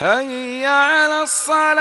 حي على الصلاة.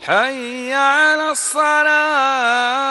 حي على الصلاة.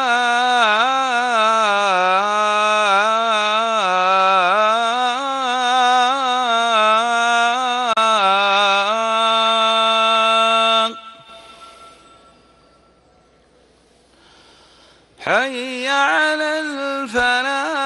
حي على الفلاح.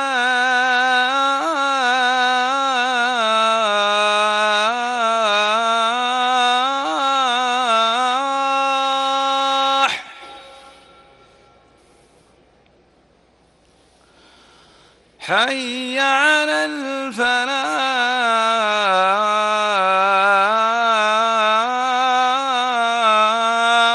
حي على